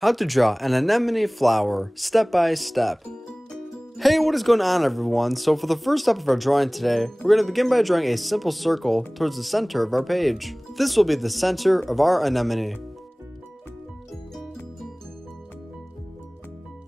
How to draw an anemone flower, step by step. Hey, what is going on everyone? So for the first step of our drawing today, we're going to begin by drawing a simple circle towards the center of our page. This will be the center of our anemone.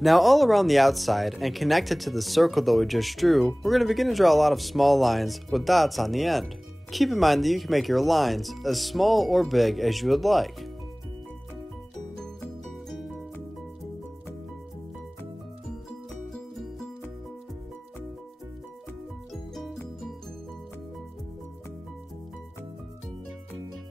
Now all around the outside and connected to the circle that we just drew, we're going to begin to draw a lot of small lines with dots on the end. Keep in mind that you can make your lines as small or big as you would like.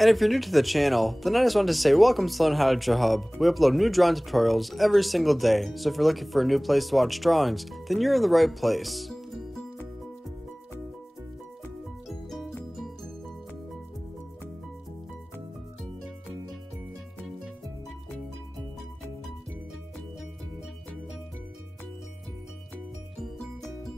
And if you're new to the channel, then I just wanted to say welcome to Learn How to Draw Hub. We upload new drawing tutorials every single day, so if you're looking for a new place to watch drawings, then you're in the right place.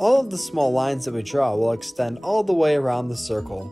All of the small lines that we draw will extend all the way around the circle.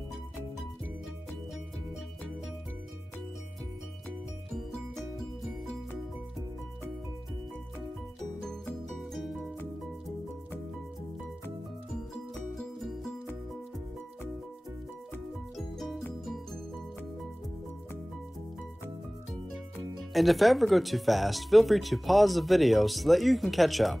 And if I ever go too fast, feel free to pause the video so that you can catch up.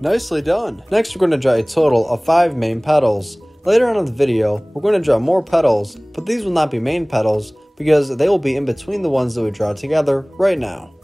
Nicely done! Next we're going to draw a total of 5 main petals. Later on in the video, we're going to draw more petals, but these will not be main petals because they will be in between the ones that we draw together right now.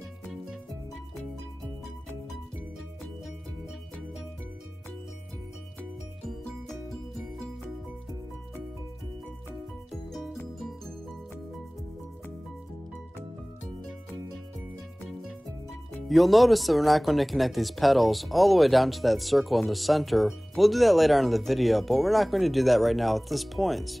You'll notice that we're not going to connect these petals all the way down to that circle in the center. We'll do that later on in the video, but we're not going to do that right now at this point.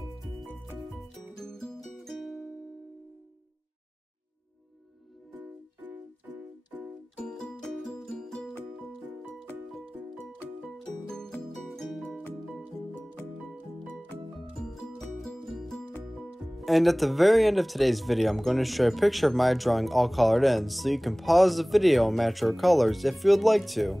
And at the very end of today's video, I'm going to show a picture of my drawing all colored in, so you can pause the video and match your colors if you would like to.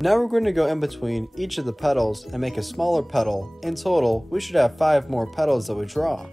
Now we're going to go in between each of the petals and make a smaller petal. In total, we should have 5 more petals that we draw.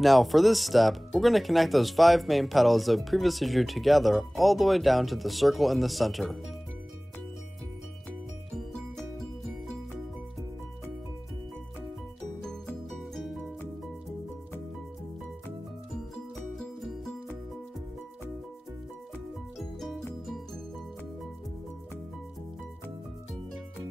Now for this step, we're going to connect those five main petals that we previously drew together all the way down to the circle in the center.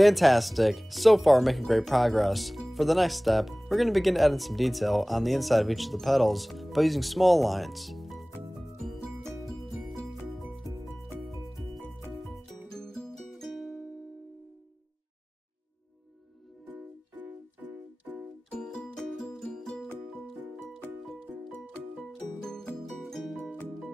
Fantastic! So far making great progress. For the next step, we're going to begin adding some detail on the inside of each of the petals by using small lines.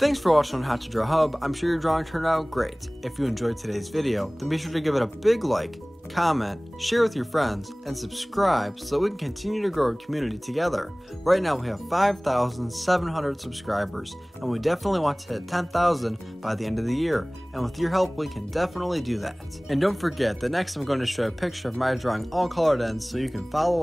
Thanks for watching on How to Draw Hub. I'm sure your drawing turned out great. If you enjoyed today's video, then be sure to give it a big like, comment, share with your friends, and subscribe so we can continue to grow our community together. Right now we have 5,700 subscribers, and we definitely want to hit 10,000 by the end of the year. And with your help, we can definitely do that. And don't forget, that next I'm going to show a picture of my drawing all colored in so you can follow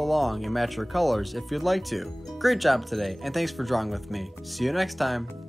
along and match your colors if you'd like to. Great job today, and thanks for drawing with me. See you next time.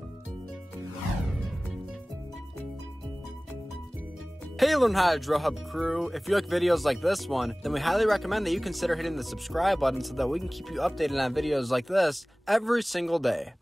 Hey Learn How to Draw Hub crew, if you like videos like this one, then we highly recommend that you consider hitting the subscribe button so that we can keep you updated on videos like this every single day.